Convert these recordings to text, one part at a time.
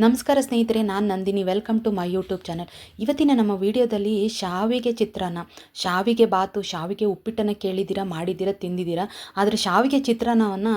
ನಮಸ್ಕಾರ ಸ್ನೇಹಿತರೆ, ನಾನು Nandini. Welcome to my YouTube channel ಇವತ್ತಿನ ನಮ್ಮ ವಿಡಿಯೋದಲ್ಲಿ ಶಾವಿಗೆ ಚಿತ್ರಾನ್ನ. ಶಾವಿಗೆ ಬಾತು, ಶಾವಿಗೆ ಉಪ್ಪಿಟ್ಟನ್ನು ಕೇಳಿದ್ದೀರಾ, ಮಾಡಿದ್ದೀರಾ, ತಿಂದಿದ್ದೀರಾ? ಆದರೆ ಶಾವಿಗೆ ಚಿತ್ರಾನ್ನವನ್ನು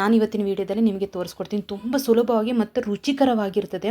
ನಾನು ಇವತ್ತಿನ ವಿಡಿಯೋದಲ್ಲಿ ನಿಮಗೆ ತೋರಿಸ್ಕೊಡ್ತೀನಿ. ತುಂಬ ಸುಲಭವಾಗಿ ಮತ್ತು ರುಚಿಕರವಾಗಿರ್ತದೆ.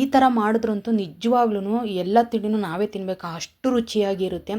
ಈ ಥರ ಮಾಡಿದ್ರಂತೂ ನಿಜವಾಗ್ಲೂ ಎಲ್ಲ ತಿಂಡಿನೂ ನಾವೇ ತಿನ್ಬೇಕು. ಅಷ್ಟು ರುಚಿಯಾಗಿರುತ್ತೆ.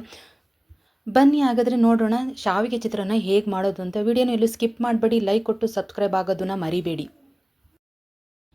ಬನ್ನಿ ಹಾಗಾದರೆ ನೋಡೋಣ ಶಾವಿಗೆ ಚಿತ್ರಾನ್ನ ಹೇಗೆ ಮಾಡೋದು ಅಂತ. ವಿಡಿಯೋನ ಎಲ್ಲೂ ಸ್ಕಿಪ್ ಮಾಡಬೇಡಿ. ಲೈಕ್ ಕೊಟ್ಟು ಸಬ್ಸ್ಕ್ರೈಬ್ ಆಗೋದನ್ನು ಮರಿಬೇಡಿ.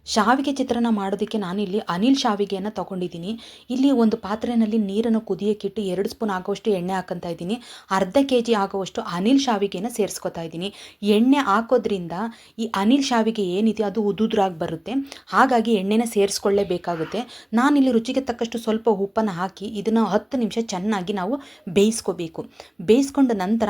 ಶಾವಿಗೆ ಚಿತ್ರಾನ್ನ ಮಾಡೋದಕ್ಕೆ ನಾನಿಲ್ಲಿ ಅನಿಲ್ ಶಾವಿಗೆಯನ್ನು ತೊಗೊಂಡಿದ್ದೀನಿ. ಇಲ್ಲಿ ಒಂದು ಪಾತ್ರೆಯಲ್ಲಿ ನೀರನ್ನು ಕುದಿಯೋಕ್ಕಿಟ್ಟು ಎರಡು ಸ್ಪೂನ್ ಆಗುವಷ್ಟು ಎಣ್ಣೆ ಹಾಕೊತಾ ಇದ್ದೀನಿ. ಅರ್ಧ ಕೆ ಜಿ ಆಗುವಷ್ಟು ಅನಿಲ್ ಶಾವಿಗೆಯನ್ನು ಸೇರಿಸ್ಕೊತಾ ಇದ್ದೀನಿ. ಎಣ್ಣೆ ಹಾಕೋದ್ರಿಂದ ಈ ಅನಿಲ್ ಶಾವಿಗೆ ಏನಿದೆ ಅದು ಉದುದ್ರಾಗಿ ಬರುತ್ತೆ. ಹಾಗಾಗಿ ಎಣ್ಣೆನ ಸೇರಿಸ್ಕೊಳ್ಳೇಬೇಕಾಗುತ್ತೆ. ನಾನಿಲ್ಲಿ ರುಚಿಗೆ ತಕ್ಕಷ್ಟು ಸ್ವಲ್ಪ ಉಪ್ಪನ್ನು ಹಾಕಿ ಇದನ್ನು ಹತ್ತು ನಿಮಿಷ ಚೆನ್ನಾಗಿ ನಾವು ಬೇಯಿಸ್ಕೋಬೇಕು. ಬೇಯಿಸ್ಕೊಂಡ ನಂತರ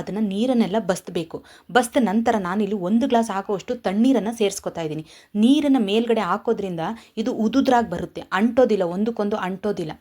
ಅದನ್ನು ನೀರನ್ನೆಲ್ಲ ಬಸ್ಬೇಕು ಬಸ್ದ ನಂತರ ನಾನಿಲ್ಲಿ ಒಂದು ಗ್ಲಾಸ್ ಆಗುವಷ್ಟು ತಣ್ಣೀರನ್ನು ಸೇರಿಸ್ಕೊತಾ ಇದ್ದೀನಿ. ನೀರನ್ನು ಮೇಲ್ಗಡೆ ಹಾಕೋದ್ರಿಂದ ಇದು ಉದುದ್ರಾಗಿ ಬರುತ್ತೆ. ಅಂಟೋದಿಲ್ಲ ಒಂದಕ್ಕೊಂದು ಅಂಟೋದಿಲ್ಲ.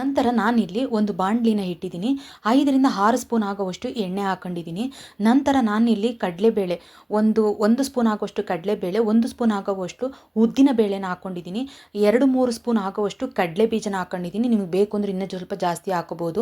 ನಂತರ ನಾನಿಲ್ಲಿ ಒಂದು ಬಾಣಲಿನ ಇಟ್ಟಿದ್ದೀನಿ. ಐದರಿಂದ ಆರು ಸ್ಪೂನ್ ಆಗುವಷ್ಟು ಎಣ್ಣೆ ಹಾಕೊಂಡಿದ್ದೀನಿ. ನಂತರ ನಾನಿಲ್ಲಿ ಕಡಲೆಬೇಳೆ, ಒಂದು ಒಂದು ಸ್ಪೂನ್ ಆಗುವಷ್ಟು ಕಡಲೆಬೇಳೆ, ಒಂದು ಸ್ಪೂನ್ ಆಗುವಷ್ಟು ಉದ್ದಿನ ಬೇಳೆನ ಹಾಕ್ಕೊಂಡಿದ್ದೀನಿ ಎರಡು, ಮೂರು ಸ್ಪೂನ್ ಆಗುವಷ್ಟು ಕಡಲೆ ಬೀಜನ ಹಾಕ್ಕೊಂಡಿದ್ದೀನಿ ನಿಮಗೆ ಬೇಕು ಅಂದರೆ ಇನ್ನೂ ಸ್ವಲ್ಪ ಜಾಸ್ತಿ ಹಾಕೋಬೋದು.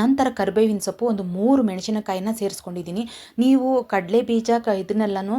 ನಂತರ ಕರಿಬೇವಿನ ಸೊಪ್ಪು, ಒಂದು ಮೂರು ಮೆಣಸಿನಕಾಯಿನ ಸೇರಿಸ್ಕೊಂಡಿದ್ದೀನಿ. ನೀವು ಕಡಲೆ ಬೀಜ ಕ, ಇದನ್ನೆಲ್ಲನೂ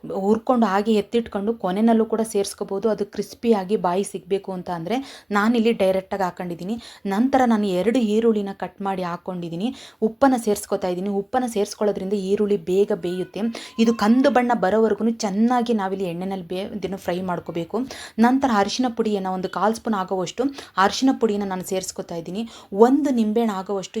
ಹುರ್ಕೊಂಡು ಹಾಗೆ ಎತ್ತಿಟ್ಕೊಂಡು ಕೊನೆಯಲ್ಲೂ ಕೂಡ ಸೇರಿಸ್ಕೋಬೋದು. ಅದು ಕ್ರಿಸ್ಪಿಯಾಗಿ ಬಾಯಿ ಸಿಗಬೇಕು ಅಂತ ಅಂದರೆ ನಾನಿಲ್ಲಿ ಡೈರೆಕ್ಟಾಗಿ ಹಾಕೊಂಡಿದ್ದೀನಿ. ನಂತರ ನಾನು ಎರಡು ಈರುಳ್ಳಿನ ಕಟ್ ಮಾಡಿ ಹಾಕ್ಕೊಂಡಿದ್ದೀನಿ ಉಪ್ಪನ್ನು ಸೇರಿಸ್ಕೊತಾ ಇದ್ದೀನಿ. ಉಪ್ಪನ್ನು ಸೇರಿಸ್ಕೊಳ್ಳೋದ್ರಿಂದ ಈರುಳ್ಳಿ ಬೇಗ ಬೇಯುತ್ತೆ. ಇದು ಕಂದು ಬಣ್ಣ ಬರೋವರೆಗೂ ಚೆನ್ನಾಗಿ ನಾವಿಲ್ಲಿ ಎಣ್ಣೆನಲ್ಲಿ ಬೇ, ಇದನ್ನು ಫ್ರೈ ಮಾಡ್ಕೋಬೇಕು. ನಂತರ ಅರಿಶಿನ ಪುಡಿಯನ್ನು ಒಂದು ಕಾಲು ಸ್ಪೂನ್ ಆಗೋವಷ್ಟು ಅರಿಶಿನ ಪುಡಿಯನ್ನು ನಾನು ಸೇರಿಸ್ಕೊತಾ ಇದ್ದೀನಿ. ಒಂದು ನಿಂಬೆಹಣ್ಣು ಆಗೋವಷ್ಟು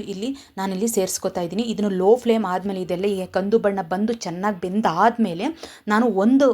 ಇಲ್ಲಿ ನಾನಿಲ್ಲಿ ಸೇರಿಸ್ಕೊತಾ ಇದ್ದೀನಿ. ಇದನ್ನು ಲೋ ಫ್ಲೇಮ್ ಆದಮೇಲೆ ಇದೆಲ್ಲ ಈ ಕಂದು ಬಣ್ಣ ಬಂದು ಚೆನ್ನಾಗಿ ಬೆಂದಾದಮೇಲೆ ನಾನು ಒಂದು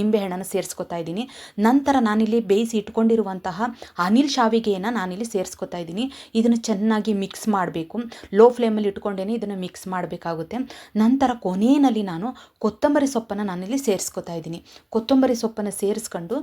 ನಿಂಬೆಹಣ್ಣನ್ನು ಸೇರಿಸ್ಕೊತಾ ಇದ್ದೀನಿ. ನಂತರ ನಾನಿಲ್ಲಿ ಬೇಯಿಸಿ ಇಟ್ಕೊಂಡಿರುವಂತಹ ಅನಿಲ್ ಶಾವಿಗೆಯನ್ನು ನಾನಿಲ್ಲಿ ಸೇರಿಸ್ಕೊತಾ ಇದ್ದೀನಿ ಇದನ್ನು ಚೆನ್ನಾಗಿ ಮಿಕ್ಸ್ ಮಾಡಬೇಕು. ಲೋ ಫ್ಲೇಮಲ್ಲಿ ಇಟ್ಕೊಂಡೇ ಇದನ್ನು ಮಿಕ್ಸ್ ಮಾಡಬೇಕಾಗುತ್ತೆ. ನಂತರ ಕೊನೆಯಲ್ಲಿ ನಾನು ಕೊತ್ತಂಬರಿ ಸೊಪ್ಪನ್ನು ನಾನಿಲ್ಲಿ ಸೇರಿಸ್ಕೊತಾ ಇದ್ದೀನಿ. ಕೊತ್ತಂಬರಿ ಸೊಪ್ಪನ್ನು ಸೇರಿಸ್ಕೊಂಡು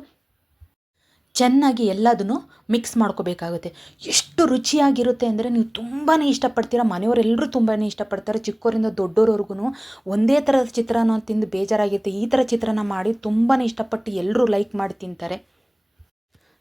ಚೆನ್ನಾಗಿ ಎಲ್ಲದನ್ನು ಮಿಕ್ಸ್ ಮಾಡ್ಕೋಬೇಕಾಗುತ್ತೆ. ಎಷ್ಟು ರುಚಿಯಾಗಿರುತ್ತೆ ಅಂದರೆ ನೀವು ತುಂಬಾ ಇಷ್ಟಪಡ್ತೀರ, ಮನೆಯವರೆಲ್ಲರೂ ತುಂಬಾ ಇಷ್ಟಪಡ್ತಾರೆ ಚಿಕ್ಕವರಿಂದ ದೊಡ್ಡೋರವರೆಗೂ ಒಂದೇ ಥರದ ಚಿತ್ರಾನ್ನ ತಿಂದು ಬೇಜಾರಾಗಿರುತ್ತೆ. ಈ ಥರ ಚಿತ್ರಾನ್ನ ಮಾಡಿ ತುಂಬಾ ಇಷ್ಟಪಟ್ಟು ಎಲ್ಲರೂ ಲೈಕ್ ಮಾಡಿ ತಿಂತಾರೆ.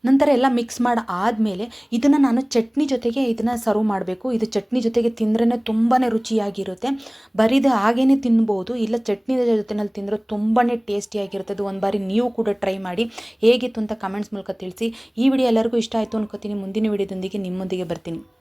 ನಂತರ ಎಲ್ಲ ಮಿಕ್ಸ್ ಮಾಡಿ ಆದಮೇಲೆ ಇದನ್ನು ನಾನು ಚಟ್ನಿ ಜೊತೆಗೆ ಇದನ್ನು ಸರ್ವ್ ಮಾಡಬೇಕು. ಇದು ಚಟ್ನಿ ಜೊತೆಗೆ ತಿಂದ್ರೇ ತುಂಬಾ ರುಚಿಯಾಗಿರುತ್ತೆ. ಬರೀದು ಹಾಗೇ ತಿನ್ಬೋದು. ಇಲ್ಲ ಚಟ್ನಿ ಜೊತೆನಲ್ಲಿ ತಿಂದರೆ ತುಂಬಾ ಟೇಸ್ಟಿಯಾಗಿರುತ್ತೆ ಅದು ಒಂದು ಬಾರಿ ನೀವು ಕೂಡ ಟ್ರೈ ಮಾಡಿ. ಹೇಗಿತ್ತು ಅಂತ ಕಮೆಂಟ್ಸ್ ಮೂಲಕ ತಿಳಿಸಿ. ಈ ವಿಡಿಯೋ ಎಲ್ಲರಿಗೂ ಇಷ್ಟ ಆಯಿತು ಅನ್ಕೋತೀನಿ. ಮುಂದಿನ ವಿಡಿಯೋದೊಂದಿಗೆ ನಿಮ್ಮೊಂದಿಗೆ ಬರ್ತೀನಿ.